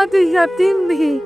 পাতিসা তিন দিন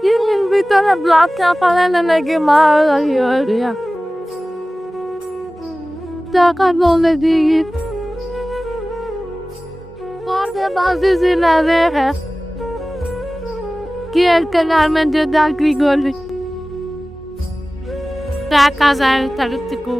তিন দিন ভিতরে ব্লাড চাপালে নাকি মারা লাগিয়ে টাকা বলে দিই পরে বাজেছি না রে কি একটা গার্মেন্টের চাকরি করবি টাকা যায় তার থেকে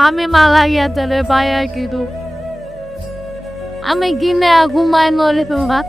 আমি মারা গিয়ে বাইরে কিন্তু আমি কিনে ঘুমাই নলে তোমার।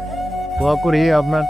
দোয়া করি আপনার।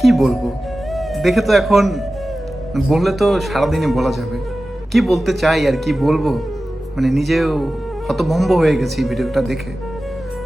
কি বলব? দেখে তো এখন বললে তো সারাদিনে বলা যাবে। কি বলতে চাই আর কি বলব? মানে নিজেও হতভম্ব হয়ে গেছি ভিডিওটা দেখে।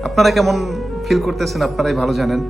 আপনারা কেমন ফিল করতেছেন আপনারাই ভালো জানেন।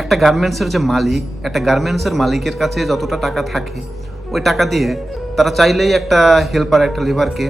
একটা গার্মেন্টসের যে মালিক একটা গার্মেন্টসের মালিকের কাছে যতটা টাকা থাকে ওই টাকা দিয়ে তারা চাইলেই একটা হেল্পার একটা লেবারকে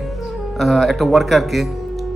একটা ওয়ার্কারকে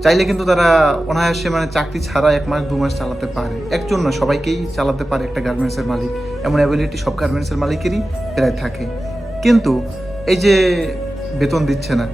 চাইলে কিন্তু তারা অনায়াসে মানে চাকরি ছাড়া এক মাস, দু মাস চালাতে পারে। একজন না সবাইকেই চালাতে পারে একটা গার্মেন্টসের মালিক। এমন অ্যাবিলিটি সব গার্মেন্টসের মালিকেরই প্রায় থাকে। কিন্তু এই যে বেতন দিচ্ছে না,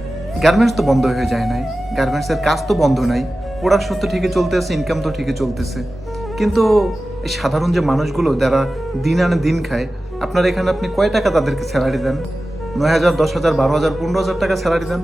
গার্মেন্টস তো বন্ধ হয়ে যায় নাই। গার্মেন্টসের কাজ তো বন্ধ নাই। প্রোডাকশন তো ঠিকই চলতে চলতেছে ইনকাম তো ঠিকই চলতেছে। কিন্তু এই সাধারণ যে মানুষগুলো, যারা দিন আনে দিন খায়, আপনার এখানে আপনি কয় টাকা তাদেরকে স্যালারি দেন? নয় হাজার, দশ হাজার, বারো হাজার, পনেরো হাজার টাকা স্যালারি দেন?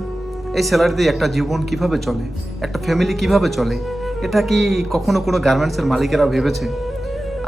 এই স্যালারি দিয়ে একটা জীবন কীভাবে চলে? একটা ফ্যামিলি কীভাবে চলে? এটা কি কখনো কোনো গার্মেন্টসের মালিকেরা ভেবেছে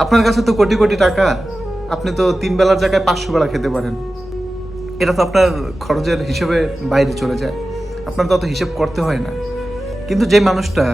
আপনার কাছে তো কোটি কোটি টাকা, আপনি তো তিন বেলার জায়গায় পাঁচশো বেলা খেতে পারেন। এটা তো আপনার খরচের হিসেবে বাইরে চলে যায়। আপনার তো অত হিসেব করতে হয় না। কিন্তু যে মানুষটা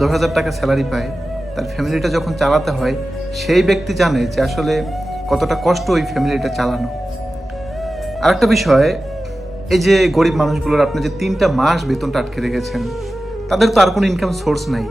দশ হাজার টাকা স্যালারি পায়, তার ফ্যামিলিটা যখন চালাতে হয়, সেই ব্যক্তি জানে যে আসলে কতটা কষ্ট ওই ফ্যামিলিটা চালানো। আরেকটা বিষয় এই যে গরিব মানুষগুলোর আপনি যে তিনটা মাস বেতনটা আটকে রেখেছেন, তাদের তো আর কোনো ইনকাম সোর্স নাই।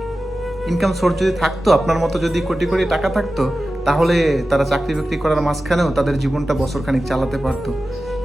ইনকাম সোর্স যদি থাকতো, আপনার মতো যদি কোটি কোটি টাকা থাকতো, তাহলে তারা চাকরি বাকরি করার মাঝখানেও তাদের জীবনটা বছরখানিক চালাতে পারতো।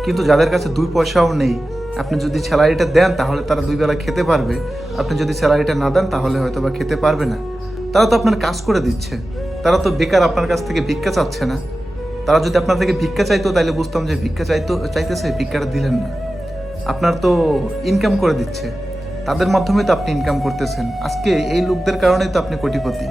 কিন্তু যাদের কাছে দুই পয়সাও নেই, আপনি যদি স্যালারিটা দেন, তাহলে তারা দুই বেলা খেতে পারবে। আপনি যদি স্যালারিটা না দেন, তাহলে হয়তো বা খেতে পারবে না। তারা তো আপনার কাজ করে দিচ্ছে। তারা তো বেকার আপনার কাছ থেকে ভিক্ষা চাচ্ছে না। তারা যদি আপনার থেকে ভিক্ষা চাইতো তাহলে বুঝতাম যে ভিক্ষা চাইতো, চাইতেছে, ভিক্ষাটা দিলেন না। আপনার তো ইনকাম করে দিচ্ছে। তাদের মাধ্যমে তো আপনি ইনকাম করতেছেন। আজকে এই লোকদের কারণেই তো আপনি কোটিপতি।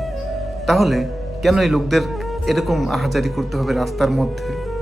তাহলে কেন এই লোকদের এরকম আহাজারি করতে হবে রাস্তার মধ্যে?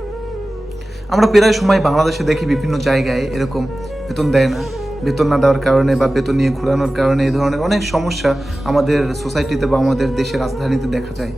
আমরা প্রায় সময় বাংলাদেশে দেখি বিভিন্ন জায়গায় এরকম বেতন দেয় না। বেতন না দেওয়ার কারণে বা বেতন নিয়ে ঘোরানোর কারণে এই ধরনের অনেক সমস্যা আমাদের সোসাইটিতে বা আমাদের দেশের রাজধানীতে দেখা যায়।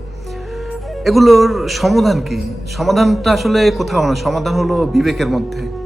এগুলোর সমাধান কি? সমাধানটা আসলে কোথাও না, সমাধান হলো বিবেকের মধ্যে।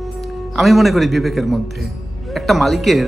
আমি মনে করি বিবেকের মধ্যে। একটা মালিকের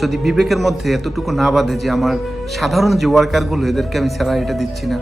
যদি বিবেকের মধ্যে এতটুকু না বাঁধে যে আমার সাধারণ যে ওয়ার্কারগুলো এদেরকে আমি স্যালারি এটা দিচ্ছি না।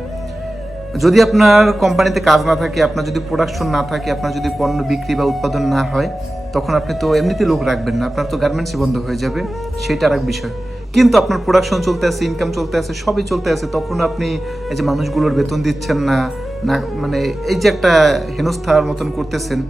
যদি আপনার কোম্পানিতে কাজ না থাকে, আপনার যদি প্রোডাকশন না থাকে, আপনার যদি পণ্য বিক্রি বা উৎপাদন না হয়, তখন আপনি তো এমনিতে লোক রাখবেন না। আপনার তো গার্মেন্টসই বন্ধ হয়ে যাবে সেটা আর এক বিষয়। কিন্তু আপনার প্রোডাকশন চলতে আছে ইনকাম চলতে আছে, সবই চলতে আছে, তখন আপনি এই যে মানুষগুলোর বেতন দিচ্ছেন না না মানে এই যে একটা হেনস্থার মতন করতেছেন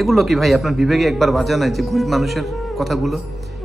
এগুলো কি ভাই আপনার বিবেকে একবার বাজা নাই যে গরিব মানুষের কথাগুলো?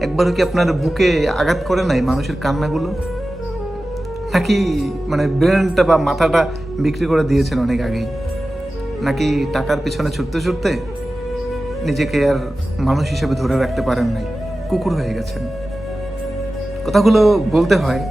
একবারও কি আপনার বুকে আঘাত করে নাই মানুষের কান্নাগুলো? নাকি মানে ব্রেনটা বা মাথাটা বিক্রি করে দিয়েছেন অনেক আগেই? নাকি টাকার পিছনে ছুটতে ছুটতে নিজেকে আর মানুষ হিসেবে ধরে রাখতে পারেন নাই? কুকুর হয়ে গেছেন। কথাগুলো বলতে হয়,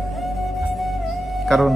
কারণ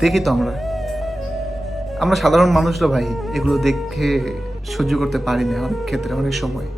দেখি তো আমরা। আমরা সাধারণ মানুষরা ভাই, এগুলো দেখে সহ্য করতে পারি না অনেক ক্ষেত্রে, অনেক সময়।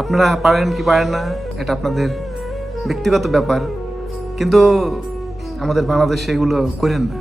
আপনারা পারেন কি পারেন না, এটা আপনাদের ব্যক্তিগত ব্যাপার। কিন্তু আমাদের বাংলাদেশে এগুলো করেন না।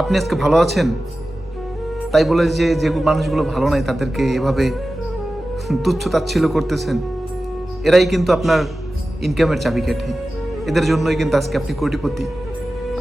আপনি আজকে ভালো আছেন? তাই বলে যে যে মানুষগুলো ভালো নাই, তাদেরকে এভাবে তুচ্ছ তাচ্ছিল্য করতেছেন, এরাই কিন্তু আপনার ইনকামের চাবিকাঠি। এদের জন্যই কিন্তু আজকে আপনি কোটিপতি।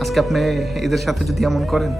আজকে আপনি এদের সাথে যদি এমন করেন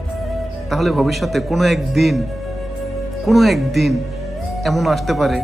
তাহলে ভবিষ্যতে কোনো একদিন কোনো একদিন এমন আসতে পারে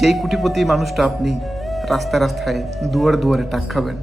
যেই কোটিপতি মানুষটা আপনি রাস্তায় রাস্তায় দুয়ারে দুয়ারে টাক খাবেন।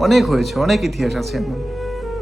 অনেক হয়েছে, অনেক ইতিহাস আছে এমন।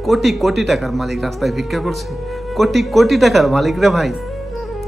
কোটি কোটি টাকার মালিক রাস্তায় ভিক্ষা করছে। কোটি কোটি টাকার মালিকরা ভাই।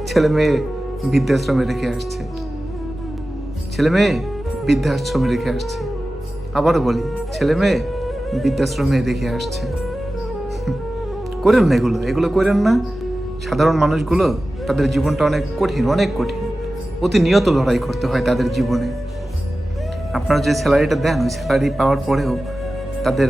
ছেলে মেয়ে বৃদ্ধাশ্রমে রেখে আসছে। ছেলে মেয়ে বৃদ্ধাশ্রমে রেখে আসছে। আবারও বলি, ছেলে মেয়ে বৃদ্ধাশ্রমে রেখে আসছে। করেন না এগুলো? এগুলো করেন না। সাধারণ মানুষগুলো তাদের জীবনটা অনেক কঠিন অনেক কঠিন। প্রতিনিয়ত লড়াই করতে হয় তাদের জীবনে। আপনারা যে স্যালারিটা দেন, ওই স্যালারি পাওয়ার পরেও তাদের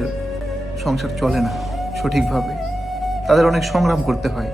সংসার চলে না সঠিকভাবে। তাদের অনেক সংগ্রাম করতে হয়।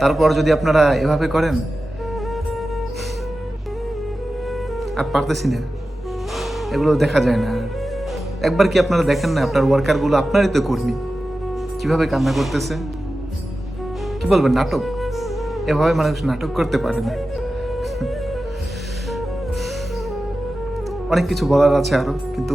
তারপর যদি আপনারা এভাবে করেন, আর পারতেছি না। এগুলো দেখা যায় না। একবার কি আপনারা দেখেন না, আপনার ওয়ার্কারগুলো আপনারই তো কর্মী। কীভাবে কান্না করতেছে? কি বলবেন, নাটক? এভাবে মানুষ নাটক করতে পারে না। অনেক কিছু বলার আছে আরও, কিন্তু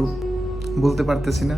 বলতে পারতেছি না।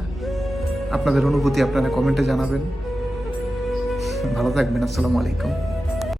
আপনাদের অনুভূতি আপনারা কমেন্টে জানাবেন। ভালো থাকবেন, আসসালামু আলাইকুম।